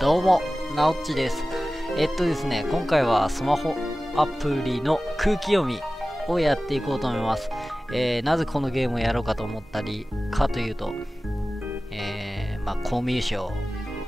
どうも、なおっちです。えっとですね、今回はスマホアプリの空気読みをやっていこうと思います。えー、なぜこのゲームをやろうかと思ったりかというと、えー、まあ、コミュ障、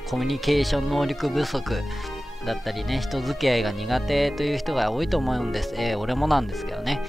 コミュニケーション能力不足だったりね、人付き合いが苦手という人が多いと思うんです。えー、俺もなんですけどね。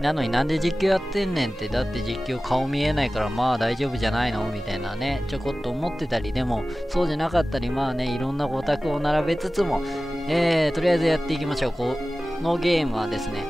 なのになんで実況やってんねんって、だって実況顔見えないからまあ大丈夫じゃないの？みたいなね、ちょこっと思ってたり、でもそうじゃなかったり、まあね、いろんなオタクを並べつつも、えー、とりあえずやっていきましょう。このゲームはですね、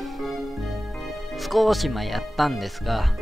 少し前やったんですが、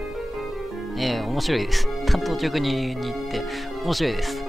えー、面白いです。担当直入に行って面白いです。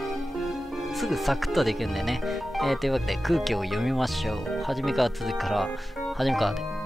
すぐサクッとできるんでね。えー、というわけで空気を読みましょう。初めから続きから、初めからで。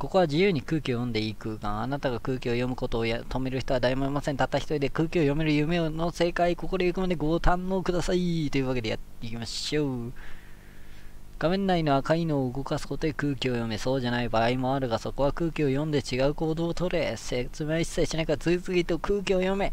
ここは自由に空気を読んでいい空間。あなたが空気を読むことを止める人は誰もいません。たった一人で空気を読める夢の正解、ここで行くまでご堪能ください。というわけでやっていきましょう。画面内の赤いのを動かすことで空気を読め。そうじゃない場合もあるが、そこは空気を読んで違う行動をとれ。説明一切しないから次々と空気を読め。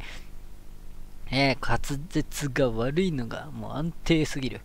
えー、滑舌が悪いのがもう安定すぎる。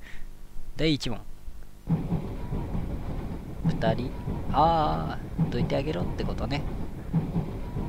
第1問。2人。ああどいてあげろってことね。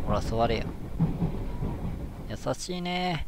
ほら座れよ。優しいね。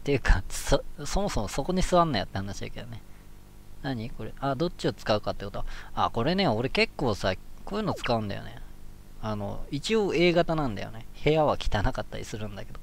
っていうかそそもそもそこに座んなよって話だけどね。何これ？あどっちを使うかってこと？あこれね俺結構さこういうの使うんだよね。あの一応 A 型なんだよね。部屋は汚かったりするんだけど。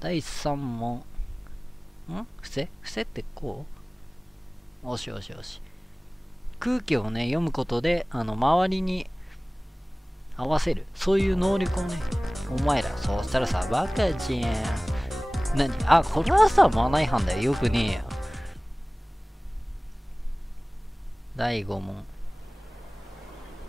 第3問ん？伏せ？伏せってこう？おしおしおし。空気をね、読むことで、あの、周りに合わせる。そういう能力をね、お前ら、そうしたらさ、バカじゃん。何？あ、これはさ、マナー違反だよ。よくねえよ。第5問。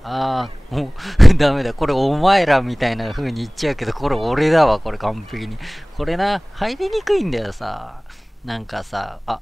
ああ、もう ダメだ。これお前らみたいな風に言っちゃうけど、これ俺だわ、これ完璧に。これな、入りにくいんだよさ。なんかさ、あ、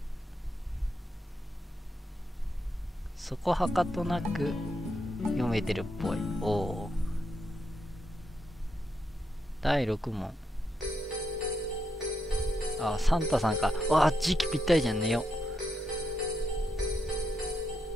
そこはかとなく読めてるっぽい。おお。第6問。あ、サンタさんか。わあ、時期ぴったりじゃんねよ。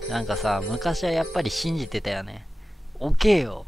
なんかさ、昔はやっぱり信じてたよね。置けよ。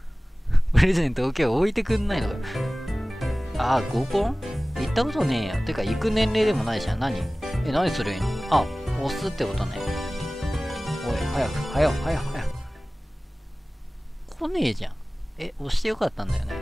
プレゼント置けよ。置いてくんないのかあ合コン？行ったことねえよ。てか、行く年齢でもないじゃん。何？え、何するいいのあ、押すってことね。早く、早く、早く、早く。来ねえじゃん。え、押してよかったんだよね。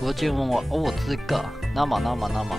ご注文は、おお、続きか。生、生、生。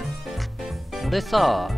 俺さ、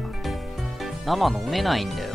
生飲めないんだよ。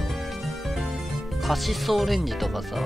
カシスオレンジとかさ、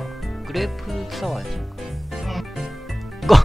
グレープフルーツサワーじゃん。ご、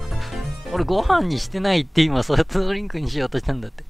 俺ご飯にしてないって今ソフトドリンクにしようとしたんだって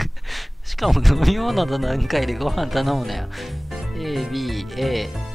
しかも飲み物の段階でご飯頼むなよ。A、B、A。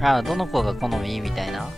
あ、どの子が好み？みたいな。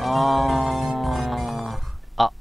あー。あ。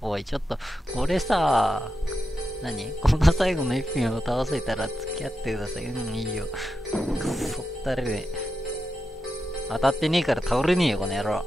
おい、ちょっと、これさ、何？この最後の一品を倒せたら付き合ってください。うん、いいよ。くそったるい。当たってねえから倒れねえよ、この野郎。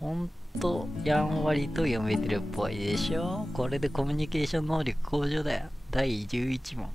ほんと、やんわりと読めてるっぽいでしょ？これでコミュニケーション能力向上だよ。第11問。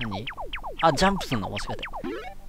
何？あ、ジャンプすんのもしかして。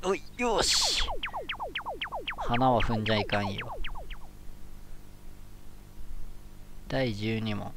おい、よし花は踏んじゃいかんよ。第12問。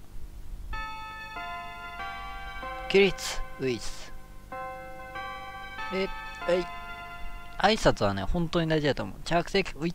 起立ウィス。え、はい。挨拶はね、本当に大事だと思う。着席、うい。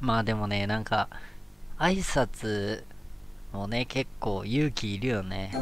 まあでもね、なんか、挨拶もね、結構勇気いるよね。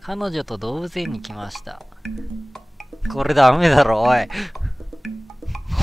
彼女と動物園に来ました。これダメだろ、おい。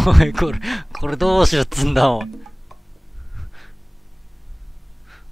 おい、これ、これどうしろっつんだもん。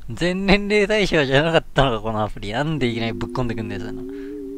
全年齢対象じゃなかったのか、このアプリ。なんでいきなりぶっこんでくんだよ、その。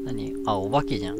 何？あ、お化けじゃん。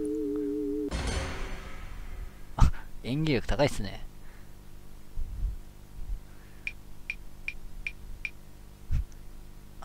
あ、演技力高いっすね。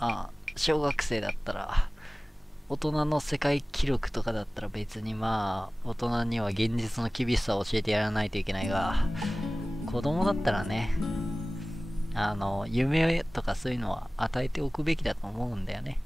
あ小学生だったら大人の世界記録とかだったら別にまあ、大人には現実の厳しさを教えてやらないといけないが、子供だったらね、あの、夢とかそういうのは与えておくべきだと思うんだよね。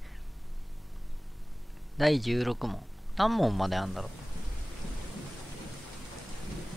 第16問。何問まであんだろ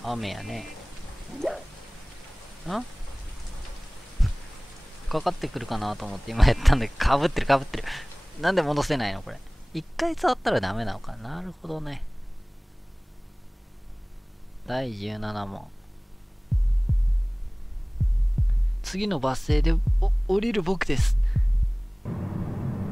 う雨やね。んかかってくるかなと思って今やったんだけど、かぶってるかぶってる。なんで戻せないのこれ。一回触ったらダメなのかなるほどね。第17問。次のバス停で降りる僕です。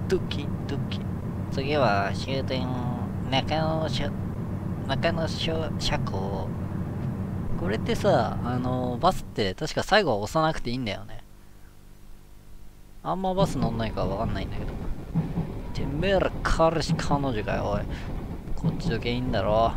ドキドキ。次は終点中野車、中野車車庫。これってさ、あの、バスって確か最後は押さなくていいんだよね。あんまバス乗んないかわかんないんだけど。てめえら彼氏彼女かよ、おい。こっちどけいいんだろ。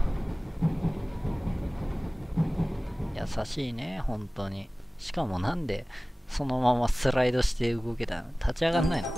優しいね、本当に。しかもなんで、そのままスライドして動けたの？立ち上がんないの？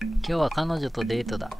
今日は彼女とデートだ。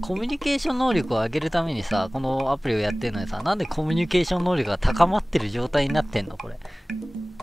コミュニケーション能力を上げるためにさ、このアプリをやってるのにさ、なんでコミュニケーション能力が高まってる状態になってんのこれ？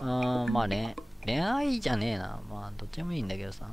うーん、まあ恋、恋愛じゃねえな。まあ、どっちでもいいんだけどさ。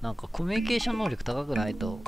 なんかコミュニケーション能力高くないと、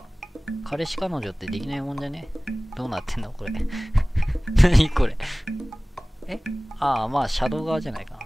彼氏彼女ってできないもんじゃね？どうなってんのこれ。何これ？え？ああ、まあ、シャドウ側じゃないか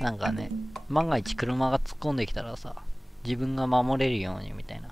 な。なんかね、万が一車が突っ込んできたらさ、自分が守れるようにみたいな。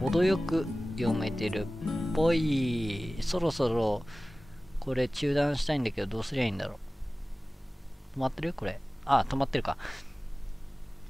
程よく読めてるっぽい。そろそろ、これ中断したいんだけど、どうすりゃいいんだろう。止まってる？これ。あ、止まってるか。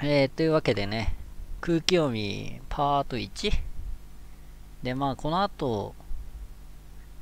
えー、というわけでね、空気読みパート1。で、まあ、この後、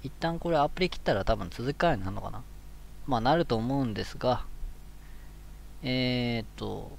一旦これアプリ切ったら多分続きからになるのかなまあ、なると思うんですが、えー、っと、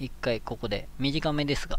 一回ここで短めですが、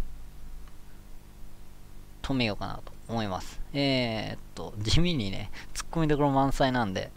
止めようかなと思います。えー、っと、地味にね、突っ込みどころ満載なんで、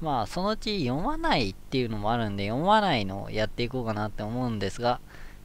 まあ、そのうち読まないっていうのもあるんで、読まないのをやっていこうかなって思うんですが、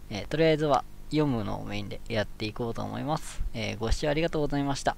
えー、とりあえずは読むのをメインでやっていこうと思います。えー、ご視聴ありがとうございました。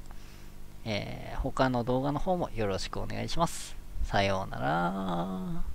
えー、他の動画の方もよろしくお願いします。さようなら